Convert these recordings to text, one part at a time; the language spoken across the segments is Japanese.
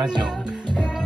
ラジオ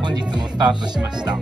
本日もスタートしました。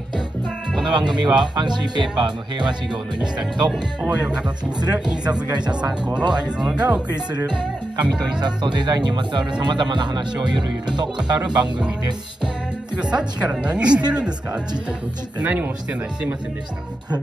この番組はファンシーペーパーの平和事業の西谷と思いを形にする印刷会社参考の有園がお送りする。紙と印刷とデザインにまつわるさまざまな話をゆるゆると語る番組ですていうかさっきから何してるんですか？あっち行ったりこっち行ったり。何もしてないすいませんでした。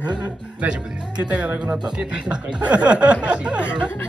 大丈夫です。携帯がなくなったの？携帯とか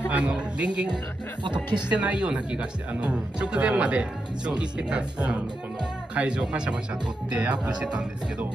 あの電源音消してないような気がしてあの、うん。直前までチョキそうですね。ペタスさんのこの会場パシャパシャ撮ってアップしてたんですけど、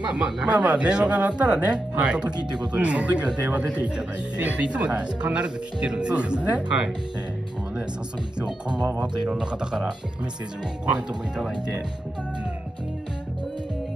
まあまあなまあまあ電話が鳴ったらね鳴はい。った時っていうことで、うん。その時は電話出ていただいて、えいつもはい必ず切ってるんですよ。そうですね。はい。えーね早速今日こんばんはといろんな方からメッセージもコメントもいただいて。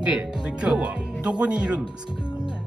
でで今日はは？どこにいるんですか？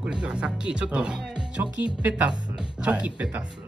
これだからさっきちょっと、うん。チョキペタスチョキペタス、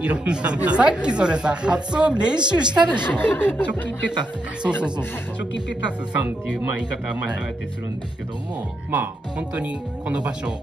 い、ろんな さっきそれさ発音練習したでしょ。チョキペタスか。そうそうそうそう。チョキペタスさんっていう、まあ、言い方はまあえてするんですけども、まあ本当にこの場所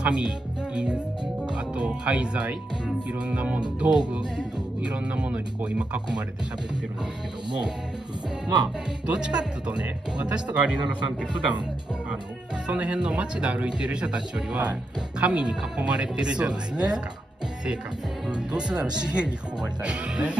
紙印あと廃材うん。いろんなもの道具いろんなものにこう今囲まれて喋ってるんですけどもまあどっちかっていうとね私とか有野さんって普段あのその辺の街で歩いてる人たちよりははい。紙に囲まれてるじゃないですか。生活。うん、どうせなら紙幣に囲まれたい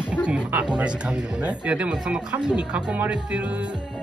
けどね。まあ同じ紙でもね。いやでもその紙に囲まれてる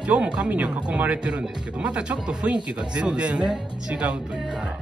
今日も紙には囲まれてるんですけどまたちょっと雰囲気が全然ね。違うというか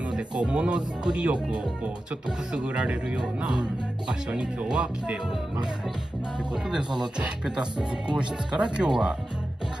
なのでこうものづくり欲をこうちょっとくすぐられるようなうん場所に今日は来ております。ということでそのチョキペタス図工室から今日は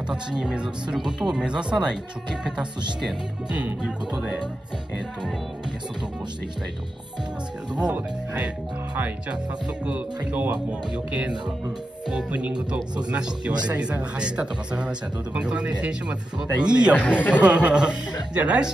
形に目指することを目指さないチョキペタス視点とうんいうことで、えー、とゲスト投稿していきたいと思ってますけれども。そうですね。はい、じゃあ早速、今日はもう余計なオうん。ープニングトークなしって言われてる西谷さんで。走ったとかそういう話はどうでも本当はね、先週末相当、だね、いいよもう。じゃあ来週、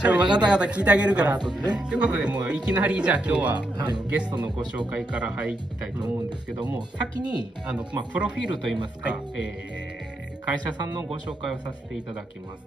ちょ分かった分かった聞いてあげるから後でね。ということでもういきなりじゃあ今日はあのゲストのご紹介から入りたいと思うんですけども、先にあの、まあ、プロフィールといいますか、はい。えー会社さんのご紹介をさせていただきます。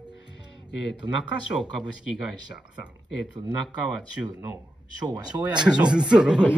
えー、と中商株式会社さん、えー、と中は中の昭和昭和の昭 そのまま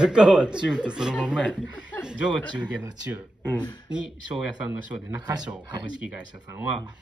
中は中ってそのまんまや。上中下の中うん。に昭和さんの章で中商株式会社さんは、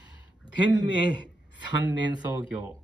天明3年創業。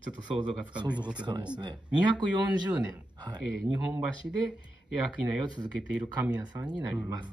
ちょっと想像がつかな想像がついですけども。かないですね。240年、はい。えー日本橋で商いを続けている紙屋さんになります、で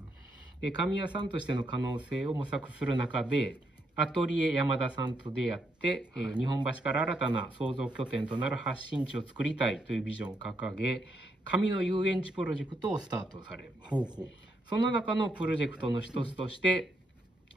紙屋さんとしての可能性を模索する中でアトリエ山田さんと出会って、えー日本橋から新たな創造拠点となる発信地を作りたいというビジョンを掲げ紙の遊園地プロジェクトをスタートされます。ほうほう。その中のプロジェクトの一つとして、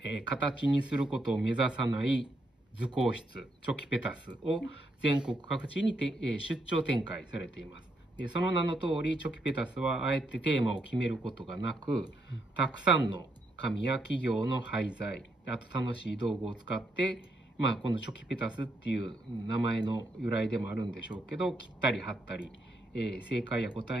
えー形にすることを目指さない図工室チョキペタスを全国各地にて、えー出張展開されています。でその名の通りチョキペタスはあえてテーマを決めることがなくたくさんの紙や企業の廃材あと楽しい道具を使って、まあ、このチョキペタスっていう名前の由来でもあるんでしょうけど切ったり貼ったりえー正解や答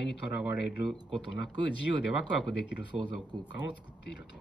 えにとらわれることなく自由でワクワクできる創造空間を作っていると。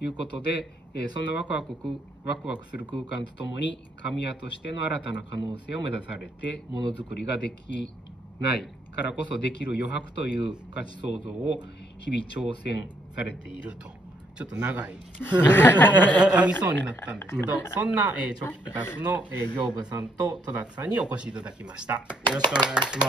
いうことで、えそんなワクワクワクワクする空間とともに神谷としての新たな可能性を目指されてものづくりができない。からこそできる余白という価値創造を日々挑戦されていると。ちょっと長い 噛みそうになったんですけど、そんな、えーチョキペタスの、えー業務さんと戸田さんにお越しいただきました。よろしくお願いしま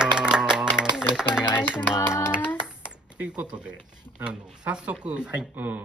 すよろしくお願いします。ということであの早速、はいうん、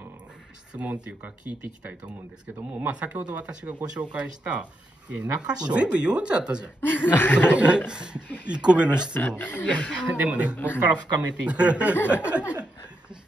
質問というか聞いていきたいと思うんですけども、まあ、先ほど私がご紹介した、えー中も章う全部読んじゃったじゃん。1個目の質問。いやでもねここから深めていくんですけど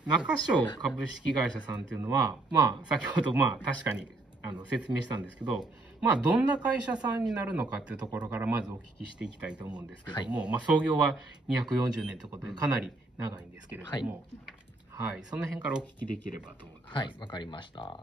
中章株式会社さんっていうのは、まあ、先ほどまあ確かにあの説明したんですけど、まあ、どんな会社さんになるのかっていうところからまずお聞きしていきたいと思うんですけども、まあ、創業は240年ということでかなり長いんですけれども、はい。その辺からお聞きできればと思ってます。はい、わかりました。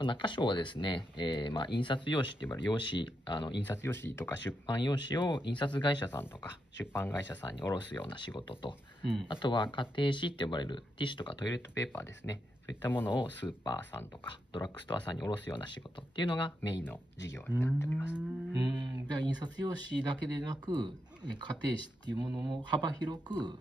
まあ中章はですね、えーまあ、印刷用紙って呼ばれる用紙、あの印刷用紙とか出版用紙を印刷会社さんとか出版会社さんに卸すような仕事と、うんあとは家庭紙って呼ばれるティッシュとかトイレットペーパーですね。そういったものをスーパーさんとかドラッグストアさんに卸すような仕事っていうのがメインの事業になっております。うんでは印刷用紙だけでなくえ家庭紙っていうものも幅広く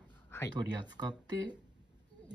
はい。取り扱って、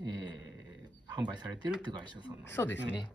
えー販売されてるって会社さんなんですね。そうですね。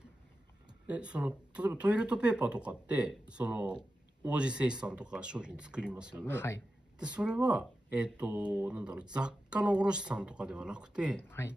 でその例えばトイレットペーパーとかってその王子製紙さんとか商品作りますよね。はい。でそれはえっ、となんだろう雑貨の卸さんとかではなくてはい。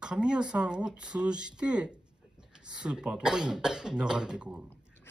紙屋さんを通じてスーパーとかに流れていくもの。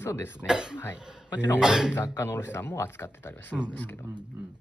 そうですね。はい。もちろん雑貨の卸さんも扱ってたりはするんですけど、うんうんうん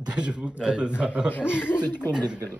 大丈夫？大丈夫。さ ん咳込んでるけど。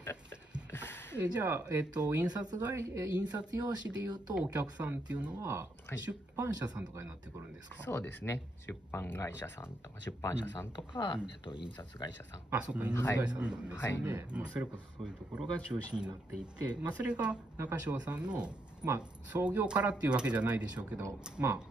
えじゃあ、えっと印刷会え印刷用紙でいうとお客さんっていうのは、はい。出版社さんとかになってくるんですか？そうですね。出版会社さんとか出版社さんとか、うん。えっと印刷会社さん。あそうかうん。印刷会社さんですよね、はい。まあ、それこそそういうところが中心になっていて、まあ、それが中条さんの、まあ、創業からっていうわけじゃないでしょうけど、まあ、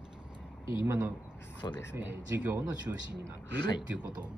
今の、えそうですね。ー事業の中心になっているはいっていうこと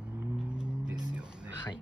ですよね。はい。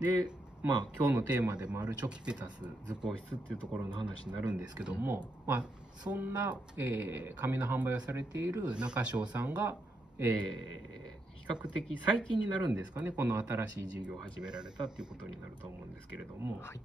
で、まあ、今日のテーマでもあるチョキペタス図工室っていうところの話になるんですけども、まあ、そんな、えー紙の販売をされている中翔さんが、えー比較的最近になるんですかねこの新しい事業を始められたっていうことになると思うんですけれども、はい。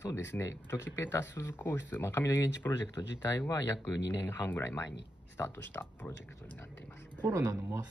そうですね。チョキペタス図工室、まあ、紙の遊園地プロジェクト自体は約2年半ぐらい前にスタートしたプロジェクトになっています。コロナの真っ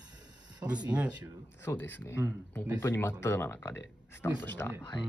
最中、そうですね、うん。もう本当に真っ只中でスタートした、ね。はい、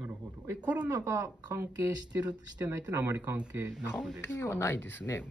なるほど。えコロナが関係してるしてないっていうのはあまり関係な関くですか？係はないですね。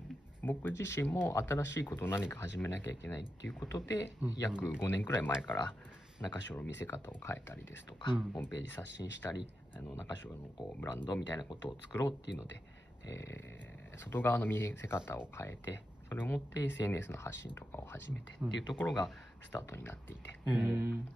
僕自身も新しいことを何か始めなきゃいけないっていうことで、うんうん。約5年くらい前から中小の見せ方を変えたりですとか、うん。ホームページ刷新したりあの中小のこうブランドみたいなことを作ろうっていうので、えー外側の見せ方を変えてそれをもって SNS の発信とかを始めてっていうところがスタートになっていて、うえーん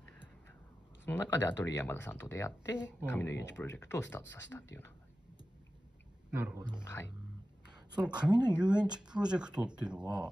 その中でアトリエ山田さんと出会ってうん。紙の遊園地プロジェクトをスタートさせたっていうようなるほど、な、はい、その紙の遊園地プロジェクトっていうのは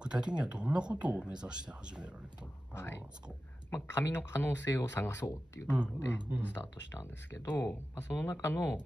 具体的にはどんなことを目指して始められたものなんですか、まあ、紙の可能性を探そうっていうところでスタートしたんですけど、まあ、その中の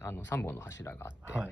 あの3本の柱があって、はい。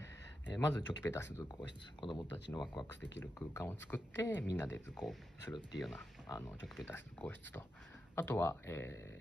えーまずチョキペタス図工室子どもたちのワクワクできる空間を作ってみんなで図工するっていうようなあのチョキペタス図工室とあとは、えー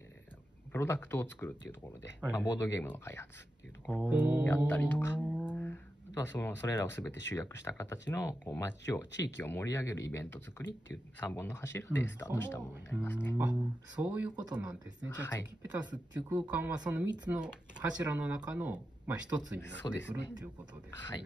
プロダクトを作るっていうところで、はいまあ、ボードゲームの開発っていうところ。おー。やったりとか。あとはそのそれらを全て集約した形のこう街を地域を盛り上げるイベント作りっていう3本の柱でスタートしたものになりますね。あそういうことなんですね。じゃあ、はいキペタスっていう空間はその3つの柱の中の、まあ、一つになってくるそうですね。っていうことですね。はい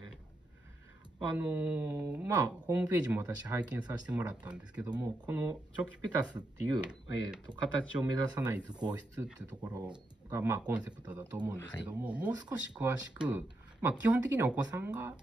あのーまあホームページも私拝見させてもらったんですけどもこのチョキペタスっていう、えー、と形を目指さない図工室っていうところが、まあ、コンセプトだと思うんですけども、もう少し詳しく、まあ、基本的にはお子さんが、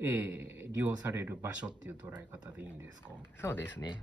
えー利用される場所っていう捉え方でいいんですか？そうですね。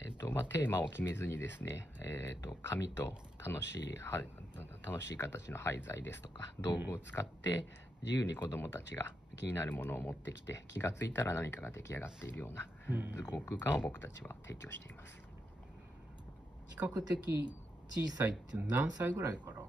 えっ、とまあテーマを決めずにですね、えっ、と紙と楽しいは楽しい形の廃材ですとか道具を使って自由に子どもたちが気になるものを持ってきて気がついたら何かが出来上がっているような図工空間を僕たちは提供しています。比較的小さいっていうのは何歳ぐらいから？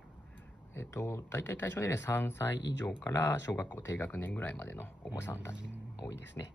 えっ、と大体対象年齢3歳以上から小学校低学年ぐらいまでのお子さんたち多いですね。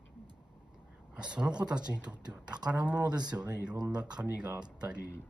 まあその子たちにとっては宝物ですよねいろんな紙があったり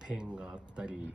ペンがあったり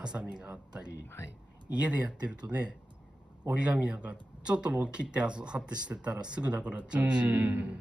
ハサミがあったりはい。家でやってるとね折り紙なんかちょっともう切ってあそ貼ってしてたらすぐなくなっちゃうし。うん。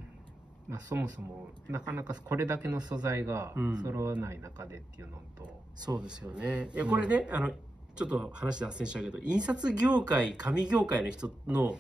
まあ、そもそもなかなかこれだけの素材がうん。揃わない中でっていうのと、そうですよね。いやこれね、あのちょっと話脱線しちゃうけど印刷業界紙業界の人の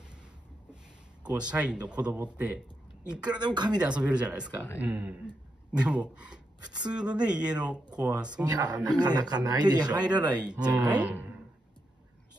こう社員の子供っていくらでも紙で遊べるじゃないですか、はい。うん。でも普通のね家の子はそんいやなにねなかなかないでしょ。手に入らないじゃない、うん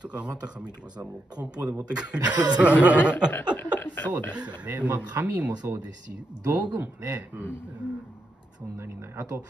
とか余った紙とかさもう梱包で持って帰るからさ、そうですよね、うん。まあ紙もそうですし道具もね、ううん。んそんなにない。あと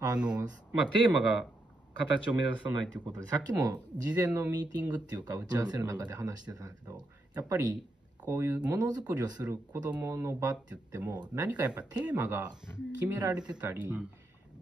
あの、まあ、テーマが形を目指さないということでさっきも事前のミーティングっていうか打ち合わせの中で話してたんですけど、やっぱりこういうものづくりをする子どもの場って言っても何かやっぱテーマが決められてたり、うん。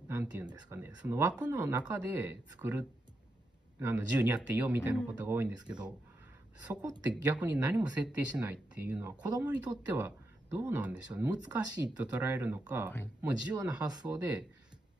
なんて言うんですかね。その枠の中で作るあの自由にやっていいよみたいなことが多いんですけど、そこって逆に何も設定しないっていうのは子供にとってはどうなんでしょう？難しいと捉えるのか、はい。もう自由な発想で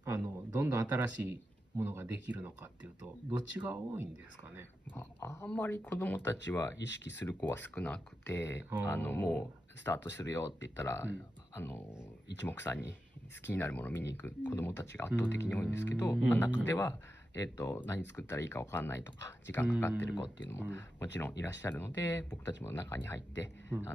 あのどんどん新しいものができるのかっていうとどっちが多いんですかね？まあ、あんまり子どもたちは意識する子は少なくてあのもうスタートするよって言ったら、うん。あの一目散に好きになるものを見に行く子どもたちが圧倒的に多いんですけど、うん。まあ、中では、えっと何作ったらいいか分かんないとか時間かかってる子っていうのもうんもちろんいらっしゃるので僕たちも中に入ってうんあ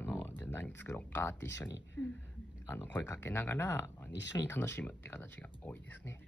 のじゃあ何作ろうかって一緒にうんあの声かけながら一緒に楽しむって形が多いですね。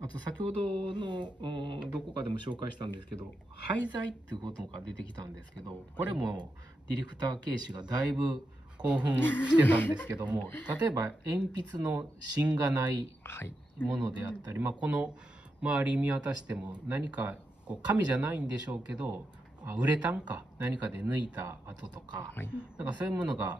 あと先ほどのうんどこかでも紹介したんですけど廃材っていうことが出てきたんですけどこれもディレクター警視がだいぶ興奮してたんですけども 例えば鉛筆の芯がないはい、ものであったり、まあ、この周り見渡しても何かこう紙じゃないんでしょうけどあウレタンか何かで抜いた跡とかはい。なんかそういうものが、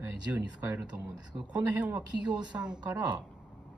えー自由に使えると思うんですけどこの辺は企業さんから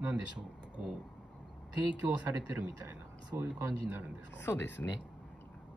何でしょうこう提供されてるみたいなそういう感じになるんですか？そうですね。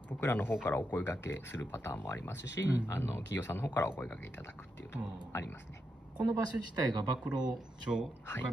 僕らの方からお声掛けするパターンもありますし、うんあの企業さんの方からお声掛けいただくっていうとうん。ありますね。この場所自体が曝露町はい。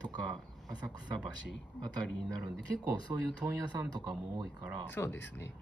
とか浅草橋あたりになるんで結構そういう問屋さんとかも多いからそうですね。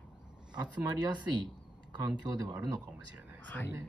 集まりやすい環境ではあるのかもしれないですよね。はい。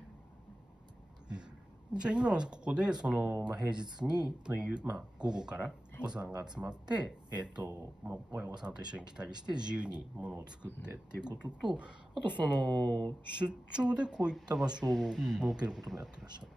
じゃあ今はここでその、まあ、平日にの夕、まあ、午後からお子さんが集まって、えっ、と、まあ、親御さんと一緒に来たりして自由にものを作ってっていうことと、あとその出張でこういった場所を設けることもやってらっしゃる。んで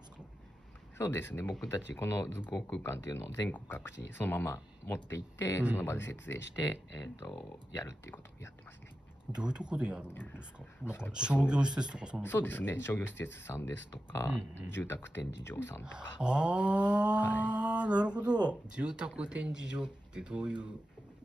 すか、そうですね。僕たちこの図工空間っていうのを全国各地にそのまま持って行って、うん。その場で設営して、えー、とやるっていうことをやってますね。どういうところでやるんですか？なんか商業施設とかそんなところそうですね。商業施設さんですとか、うんうん。住宅展示場さんとか、ああ、なるほど。住宅展示場ってどういう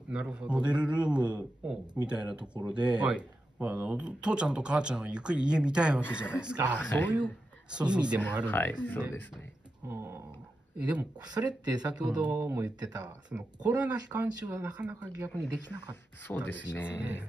なるほど。モデルルームおみたいなところで、はい。まあ、あの父ちゃんと母ちゃんはゆっくり家見たいわけじゃないですか。あそういう意味でもあるんはいですね。そうですねでもそれって先ほども言ってた、そのコロナ期間中はなかなか逆にできなかったそうですね。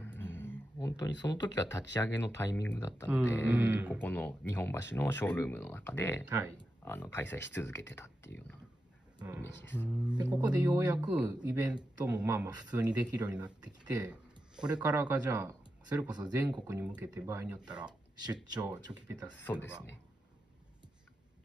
うん。本当にその時は立ち上げのタイミングだったので、うん。うんここの日本橋のショールームの中ではい、あの開催し続けてたっていうようなイメージです。うん。でここでようやくイベントもまあまあ普通にできるようになってきてこれからがじゃあそれこそ全国に向けて場合によったら出張チョキペタスそうですね。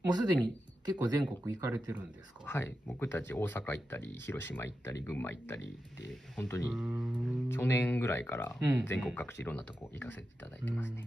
もうすでに結構全国行かれてるんですか？はい。僕たち大阪行ったり広島行ったり群馬行ったりで本当うにん。去年ぐらいからうん全国各地いろんなとこ行かせていただいてますね。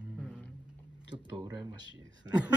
ちょっと羨ましいですね。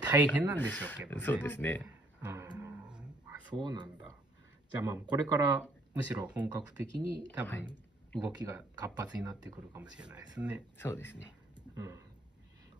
大変なんでしょうけど、ね、そうですね。うん。あそうなんだ。じゃあまあこれからむしろ本格的に多はい。分動きが活発になってくるかもしれないですね、そうですね。うん、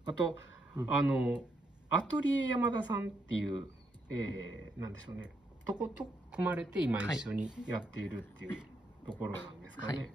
あと、うん。あのアトリエ山田さんっていう、えーなんでしょうね。とこと組まれて今はい一緒にやっているっていうところなんですかね、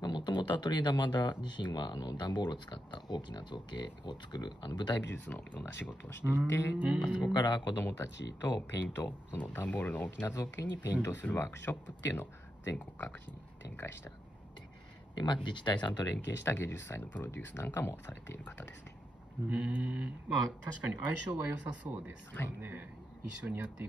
もともとアトリエ玉田自身はあの段ボールを使った大きな造形を作るあの舞台美術のような仕事をしていて、あそこから子どもたちとペイントその段ボールの大きな造形にペイントをするワークショップっていうのを全国各地に展開して。でで、まあ、自治体さんと連携した芸術祭のプロデュースなんかもされている方ですね。ううんん。まあ確かに相性は良さそうですよね、一緒にやってい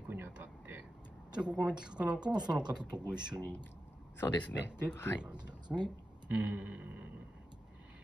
くにあたって。じゃあここの企画なんかもその方とご一緒にそうですやっねてっていう感はいじなんですね。うん。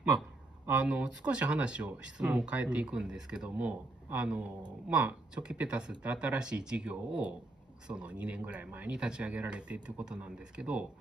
まああの少し話を質問を変えていくんですけども、あのまあチョキペタスって新しい事業をその2年ぐらい前に立ち上げられてっていうことなんですけど、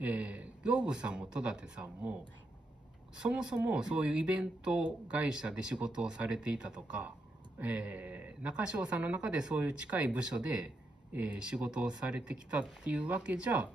えー、行部さんも戸立さんもそもそもそういうイベント会社で仕事をされていたとか、えー中潮さんの中でそういう近い部署で、えー仕事をされてきたっていうわけじゃ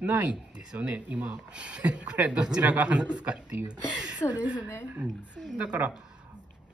ないんですよね。今 これどちらが話すかっていう。そうですね。うん。だから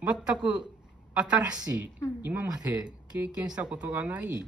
全く新しいうん。今まで経験したことがない、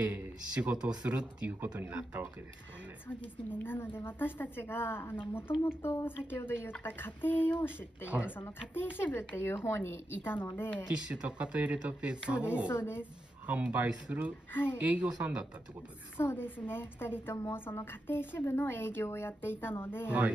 えー仕事をするっていうことになったわけですよね。そうですね。なので私たちがあのもともと先ほど言った家庭用紙っていう、はいその家庭支部っていう方にいたので、ティッシュとかトイレットペーパそうですそうーをです。販売するはい。営業さんだったってことですか？そうですね。二人ともその家庭支部の営業をやっていたので、はい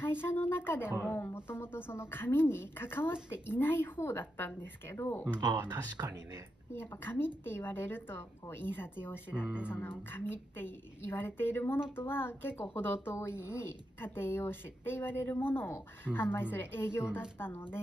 会社の中でももともとその紙に関わっていない方だったんですけど、うんああ確かにねやっぱ紙って言われるとこう印刷用紙だってうん。その紙って言われているものとは結構程遠い家庭用紙って言われるものを販売する営業だったので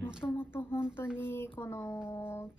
もともと本当にこの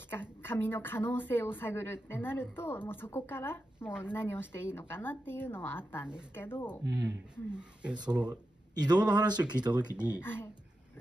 紙の可能性を探るってなるともうそこからもう何をしていいのかなっていうのはあったんですけどう、ん。うん。えその移動の話を聞いた時にはい、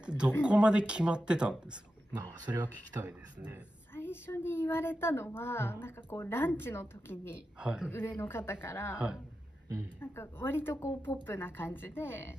どこまで決まってたんですか、まあそれは聞きたいですねれたのは、うん。なんかこうランチの時にはい。上の方から、はうん。なんか割とこうポップな感じで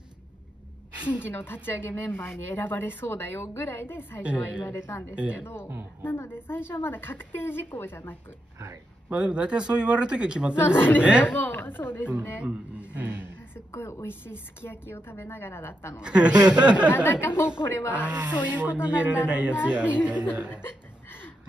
新規の立ち上げメンバーに選ばれそうだよぐらいで最初は言われたんですけど、なので最初はまだ確定事項じゃなく。はい。まあでも大体そう言われる時は決まってるんですよね。もうそうですね、うんうんうんすっごい美味しいすき焼きを食べながらだったので あなんかもうこれはそういうことなんだろう。なってみたいな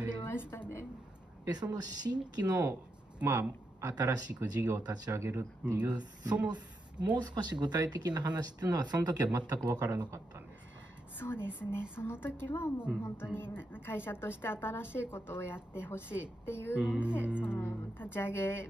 ありましたね。でその新規のまあ新しく事業を立ち上げるっていう、うんそのもう少し具体的な話っていうのはその時は全く分からなかったそうですね。その時はもうん。う本当に会社として新しいことをやってほしいっていううん。のでその立ち上げ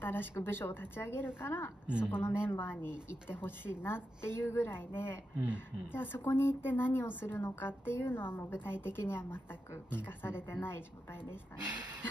新しく部署を立ち上げるからうん。そこのメンバーに行ってほしいなっていうぐらいでうん。じゃあそこに行って何をするのかっていうのはもう具体的には全く聞かされてない状態でしたね。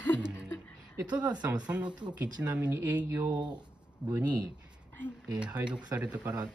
うん。で戸田さんはその時ちなみに営業部に、はい。えー配属されてから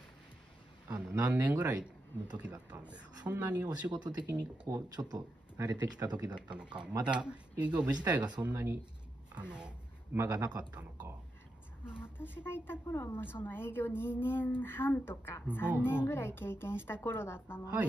あの何年ぐらいの時だったんですか？そんなにお仕事的にこうちょっと慣れてきた時だったのかまだ営業部自体がそんなにあの間がなかったのか。私がいた頃はもうその営業2年半とかうん。3年ぐらい経験した頃だったので、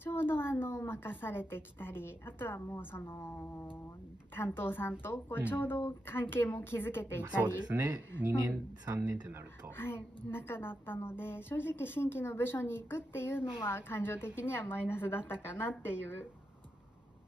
ちょうどあの任されてきたりあとはもうその担当さんとこううん。ちょうど関係も築けていまあたり、そうですね。2年、3年ってなると、はい、中だったので正直新規の部署に行くっていうのは感情的にはマイナスだったかなっていう。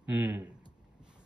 うん。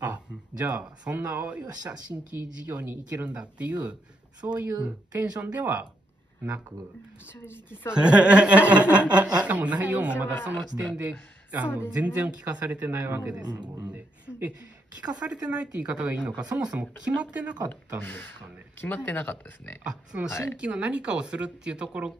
あうん。じゃあそんなよっしゃ新規事業に行けるんだっていうそういううん。テンションではなく、正直そうですね。しかも内容もまだその時点であの全然聞かされてないわけですもんね。え聞かされてないって言い方がいいのかそもそも決まってなかったんですかね？決まってなかったですね。あその新規の何かをするっていうところ。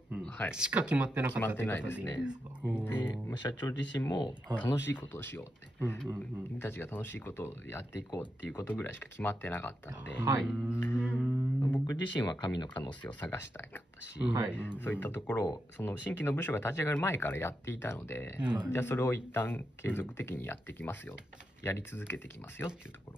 しか決まってなかったってでいい決まってないですね。んで社長自身もはい。楽しいことをしようって、うんうん君たちが楽しいことをやっていこうっていうことぐらいしか決まってなかったので、うんはい。うん。僕自身は神の可能性を探したかったし、うん。はい。そういったところをその新規の部署が立ち上がる前からやっていたので、うん。じゃあそれを一旦継続的にやってきますよ、やり続けてきますよっていうとこ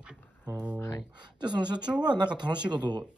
ろ。はい。じゃあその社長はなんか楽しいことを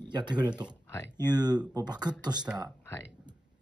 やってくれとはい。いうもうバクッとしたはい。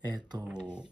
えっ、と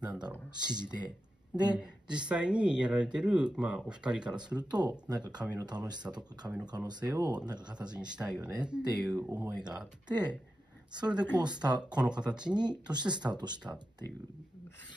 なんだろう指示で。で、実際にやられてる、まあ、お二人からするとなんか紙の楽しさとか紙の可能性をなんか形にしたいよねっていう思いがあってそれでこうスタこの形にとしてスタートしたっていう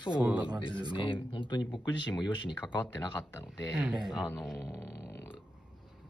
そうですね本当に僕自身もヨシに関わってなかったので、うん。ええ。あのー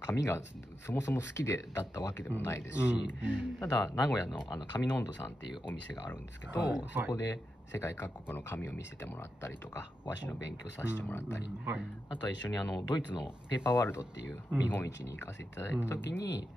紙がそもそも好きでだったわけでもないですし、うん。うん。ただ名古屋のあの紙の温度さんっていうお店があるんですけど、はい。そこで世界各国の紙を見せてもらったりとか和紙の勉強させてもらったり、うん。はい。あとは一緒にあのドイツのペーパーワールドっていううん。見本市に行かせていただいた時に、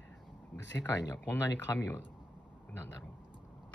世界にはこんなに紙をなんだろう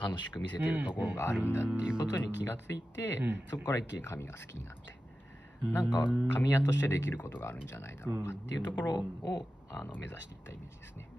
楽しく見せてるところがあるんだっていうことに気がついて、うんそこから一気に紙が好きになって、うん。なんか紙屋としてできることがあるんじゃないだろうかっていうところを、あの目指していったイメージですね。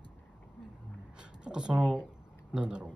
なんかそのなんだろ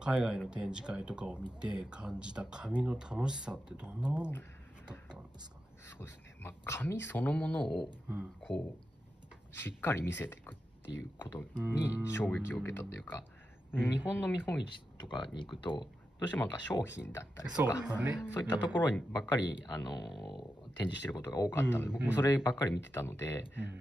う海外の展示会とかを見て感じた紙の楽しさってどんなものだったんですかね、そうですね、まあ、紙そのものをうん。こうしっかり見せていくっていうことに衝撃を受けたというか、うん日本の見本市とかに行くとどうしてもなんか商品だったりとそうかですね。そういったところにばっかり、あの展示してることが多かったので、うん。僕もそればっかり見てたのでうん。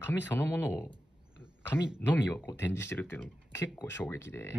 紙そのものを紙のみをこう展示してるっていうの結構衝撃で、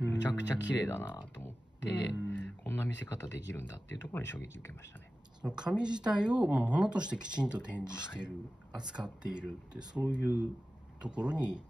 うん。むちゃくちゃ綺麗だなと思って、うん。こんな見せ方できるんだっていうところに衝撃を受けましたね。その紙自体をもう物としてきちんと展示している、扱っているってそういうところに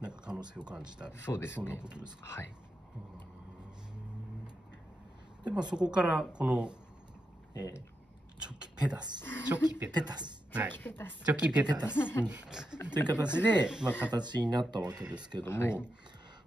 なんか可能性を感じたそうですね。そんなことですか？はい。うんでまあそこからこの、えーチョキペダス。チョキペタペタス。はい。チョキペタス。チョキペタス。うん。という形で、まあ、形になったわけですけども、はい。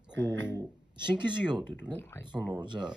こう新規事業というとね、はい。そのじゃあ、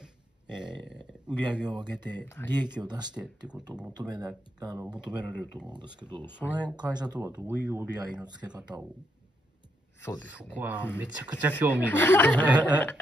えー売り上げを上げてはい。利益を出してっていうことを求めなあの求められると思うんですけどその辺会社とはどういう折り合いのつけ方を、そうですね。そこはめちゃくちゃ興味が。ある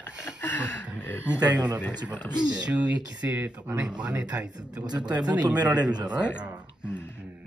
えー似たような立場として、収益性とかね、うん。マネタイズってこと絶対求められるじゃない？うんう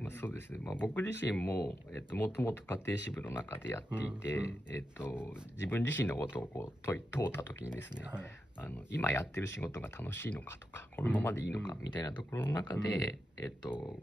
ん。まあ、そうですね、まあ、僕自身も、えっと、もともと家庭支部の中でやっていて、うんうん。えっと、自分自身のことをこう問い問うた時にですね、はい。あの今やってる仕事が楽しいのかとかこのままでいいのかうんみたいなところの中で、えっと、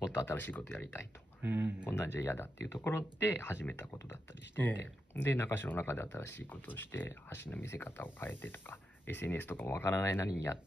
もっと新しいことやりたいと、うんこんなんじゃ嫌だっていうところで始めたことだったりしていて、で中市の中で新しいことをして橋の見せ方を変えてとか SNS とかもわからないなりにやって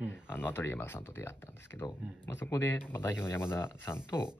うん。あのアトリエ山田さんと出会ったんですけど、うん。まあ、そこで、まあ、代表の山田さんと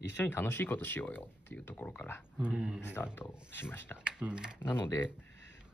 一緒に楽しいことしようよっていうところからうん。スタートしました。うん。なので、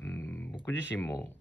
うん、僕自身も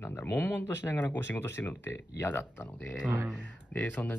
なんだろう悶々としながらこう仕事してるのって嫌だったので,、でそんな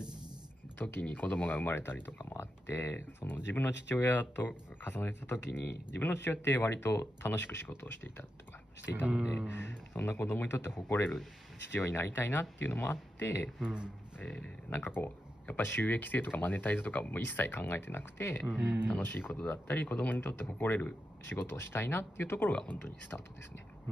時に子供が生まれたりとかもあってその自分の父親と重ねた時に自分の父親って割と楽しく仕事をしていたとかしていたので、うん。そんな子供にとって誇れる父親になりたいなっていうのもあって、うん。えーなんかこうやっぱ収益性とかマネタイズとかも一切考えてなくて、うん。楽しいことだったり子供にとって誇れる仕事をしたいなっていうところが本当にスタートですね。う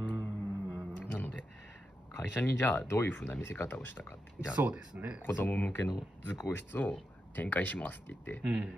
ん。なので会社にじゃあどういうふうな見せ方をしたかって。じゃあそうですね。子供向けの図工室を展開しますって言って、うん。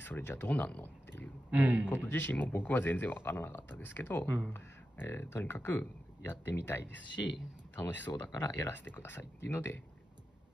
それじゃあどうなんのっていううんこと自身も僕は全然わからなかったですけど、うん。えーとにかくやってみたいですし楽しそうだからやらせてくださいっていうので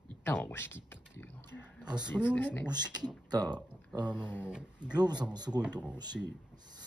一旦は押し切ったっていうのあそれをねね押し切ったあの業務さんもすごいと思うし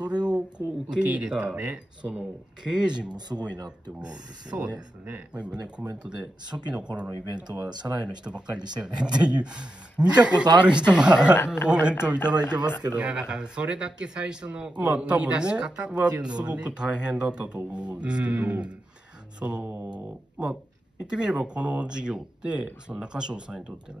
それをこう受け入れたね。その経営陣もすごいなって思うんですよね。そうですね。まあ、今ねコメントで初期の頃のイベントは社内の人ばっかりでしたよねっていう 見たことある人が コメントをいただいてますけど。いやだからそれだけ最初のまあ多分ね出し方ってはいうのは、ね、すごく大変だったと思うんですけど、うん。そのまあ言ってみればこの事業ってその中庄さんにとっての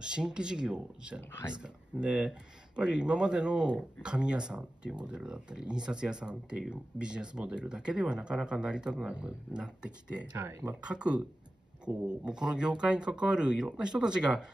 新規事業じゃないですか。でやっぱり今までの紙屋さんっていうモデルだったり印刷屋さんっていうビジネスモデルだけではなかなか成り立たなくなってきて、はい。まあ、各こうもうこの業界に関わるいろんな人たちが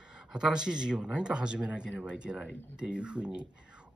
新しい事業を何か始めなければいけないっていうふうに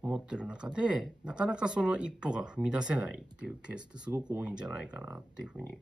思ってる中でなかなかその一歩が踏み出せないっていうケースってすごく多いんじゃないかなっていうふうに思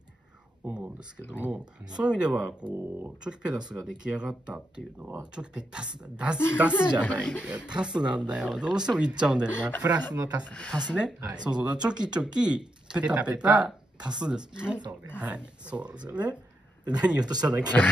うんですけども、うん。そういう意味ではこうチョキペダスが出来上がったっていうのはチョキペタスだ出す出すじゃない タスなんだよ。どうしても言っちゃうんだよな。プラスのタス。タスね、はい。そうそう。だからチョキチョキペタペタペタスですね。そうです、はい。そうですよね。で何言おうとしたんだっけ？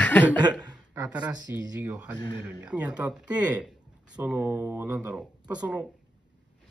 新しい事業を始めるにあたにあたってそのなんだろう。やっぱその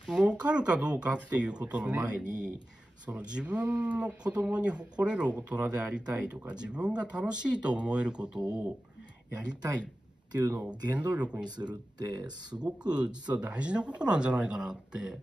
儲かるかどうかっていうことの前に、その自分の子供に誇れる大人でありたいとか自分が楽しいと思えることをやりたいっていうのを原動力にするってすごく実は大事なことなんじゃないかなって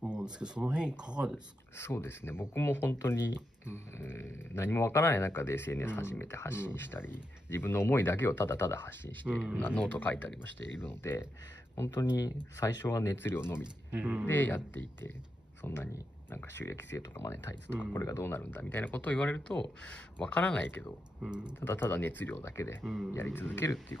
思うんですけどその辺いかがですか、そうですね。僕も本当に、うん何もわからない中で SNS 始めて発信したり、自分の思いだけをただただ発信して、うん。なノート書いたりもしているので本当に最初は熱量のみうん。でやっていて、そんなになんか収益性とかマネタイズとかうん。これがどうなるんだみたいなことを言われるとわからないけどうん。ただただ熱量だけでうん。やり続けるっていう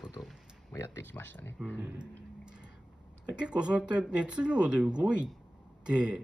ことをやってきましたね。うん。結構そうやって熱量で動いて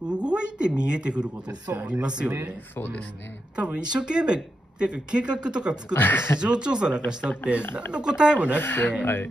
動いて見えてくることってありますよね。そうですね。多分一生懸命っていうか計画とか作って市場調査なんかしたって 何の答えもなくて、はい。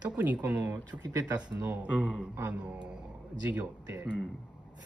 特にこのチョキペタスの、うん。あの事業って、うん、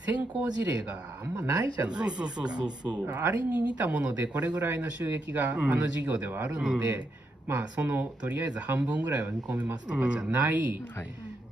先行事例があんまないじゃないですか。そうそうそうそうそう。あれに似たものでこれぐらいの収益があうん。の事業ではあるので、まあそのとりあえず半分ぐらいは見込めますとかじゃない、はい。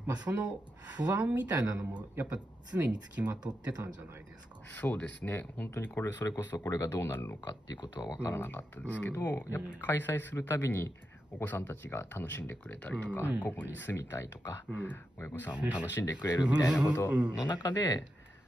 まあ、その不安みたいなのもやっぱ常につきまとってたんじゃないですか。そうですね。本当にこれそれこそこれがどうなるのかっていうことは分からなかったですけど、うん。やっぱり開催するたびにお子さんたちが楽しんでくれたりとか、うん。ここに住みたいとかうん。親御さんも楽しんでくれる みたいなことの中で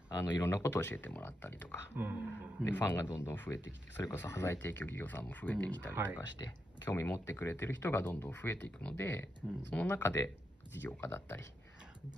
あのいろんなことを教えてもらったりとか。うん。でうん。ファンがどんどん増えてきてそれこそ端材提供企業さんも増えてきたりとかして、興味持ってくれてる人がどんどん増えていくのでうん。その中で事業家だったり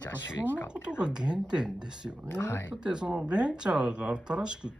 じゃあ収そことが原点ですよね、はい。だってそのベンチャーが新しく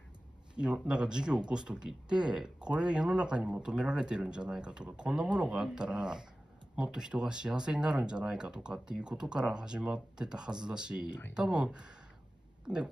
よなんか事業を起こす時ってこれ世の中に求められてるんじゃないかとかこんなものがあったらもっと人が幸せになるんじゃないかとかっていうことから始まってたはずだし、はい。多分ね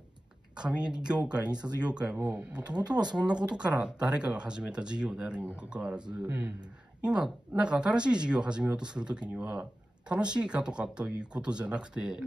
紙業界印刷業界ももともとはそんなことから誰かが始めた事業であるにもかかわらず、うん。今なんか新しい事業を始めようとする時には楽しいかとかということじゃなくて、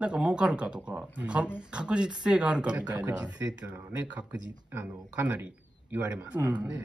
なんか儲かるかとか,か、うん。確実性があるかみたいな。確実性っていうのはね確実あのかなり言われますからうん。ね、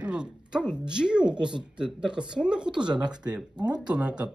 多分事業を起こすってだからそんなことじゃなくてもっとなんか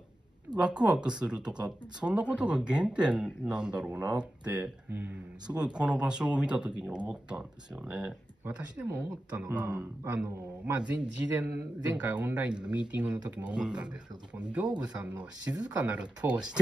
ワクワクするとかそんなことが原点なんだろうなってうん。すごいこの場所を見た時に思ったんですよね。私でも思ったのが、うん。あのまあ、前事前前回オンラインのミーティングの時も思ったんですけど、この行部さんの静かなる闘志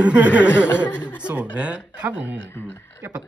そうね。多分うん。やっぱ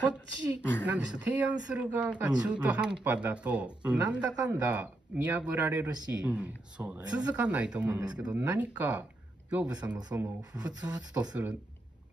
こっち、うんなんでしょう提案する側が中途半端だと、うん。なんだかんだ見破られるし、うん、そうね。続かないと思うんですけど、何か行部さんのそのふつふつとする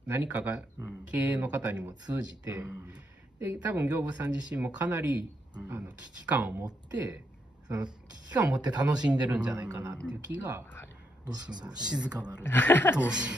何かがうん。経営の方にも通じて、うん。で多分行部さん自身もかなりうん。あの危機感を持ってその危機感を持って楽しんでるんじゃないかなっていう気が、はい。どうですかその静かなる 投資。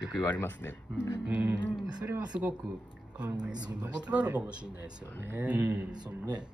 よく言われますね。ううん。ん、それはすごく考えそんましたなことなのかね。もしれないですようね。ん。そのね、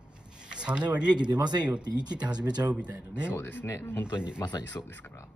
3年は利益出ませんよって言い切って始めちゃうみたいなね。そうですね。うん。本当にまさにそうですから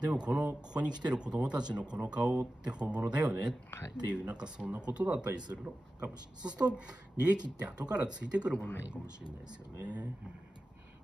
でもこのここに来てる子供たちのこの顔って本物だよねはい。っていうなんかそんなことだったりするの？かもしれない。そうすると利益って後からついてくるものなのかもしれないですよね。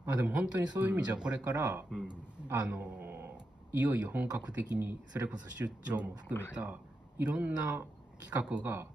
まあでも本当にそういう意味じゃうんこれから、うん。あのいよいよ本格的にそれこそ出張も含めた、い、ろんな企画が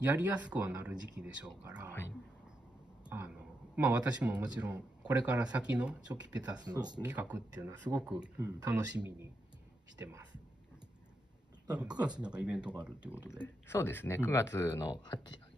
やりやすくはなる時期でしょうから、はい。あのまあ私ももちろんこれから先のチョキペタスの企画っていうのはすごくうん、楽しみにしてます。なん。か9月になんかイベントがあるっていうことで。そうですね、うん。9月の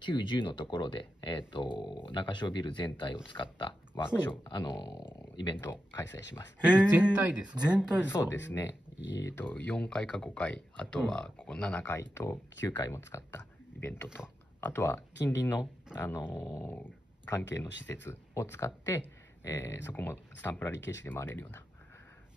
9、10のところで、えー、と中小ビル全体を使ったワークショップ、あのイベントを開催します。全体ですか？全体ですか？そうですね、えー、と4回か5回、あとはここ7回と9回も使ったイベントと、あとは近隣の、あのー関係の施設を使って、えーそこもスタンプラリー形式で回れるような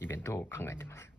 イベントを考えてます。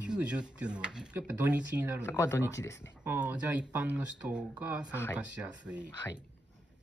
90っていうのはやっぱ土日になるんですか？そこは土日ですね。ああじゃあ一般の人が参加しやすい、はい、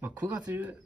まあ、9月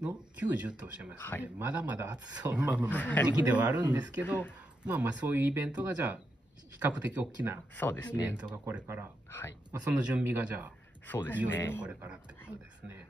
の90っておっしゃいましたね、はいまだまだ暑そうまあな時期ではあるんですけど、まあまあそういうイベントがじゃあ比較的大きなそうですね。イベントがこれから、はい、まあ、その準備がじゃそうですあいよいよね。これからってことですね。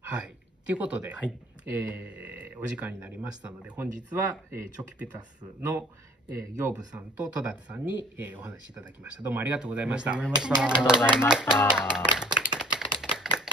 はい、ということで、はい。えーお時間になりましたので本日は、えーチョキペタスの、えー、行部さんと戸立さんに、えーお話しいただきました。どうもありがとうございました。ありがとうございました。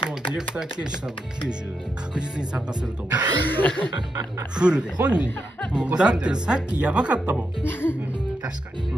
もうディレクターケース多分90確実に参加すると思う。フルで。本人が。だってさっきやばかったもん、うん。確かに。ね、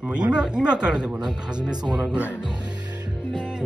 もう今今からでもなんか始めそうなぐらいの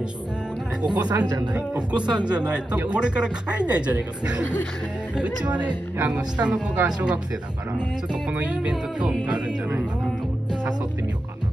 テンションでお子さんじゃない。お子さんじゃない。多分これから帰んないんじゃないかってう。ちはねあの下の子が小学生だからちょっとこのイベント興味があるんじゃないかなと思って誘ってみようかなと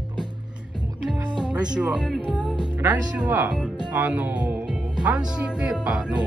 思ってま来週は、す来週はあのファンシーペーパーの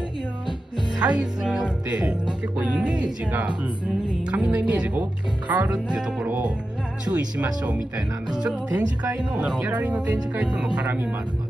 サイズによって結構イメージがうん。紙のイメージが大きく変わるっていうところを注意しましょうみたいな話。ちょっと展示会のギャラリーの展示会との絡みもあるので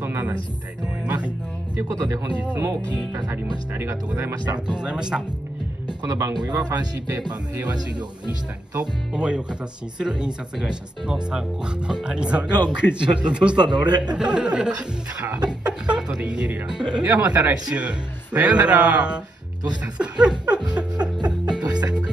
そんな話したいと思います。ということで本日もお聞きくださりましてありがとうございました。ありがとうございました。この番組はファンシーペーパーの平和修行の西谷と思いを形にする印刷会社の参考の有沢がお送りしました。どうした？んだ俺後で言えるやんではまた来週。さようなら。どうしたんですか？どうした？んですか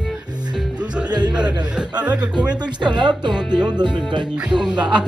どうした？いや今なんかねあなんかコメント来たなと思って読んだ瞬間に飛んだ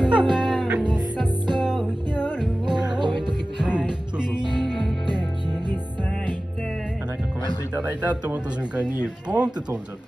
いたって思った瞬間にポンって飛んじゃって。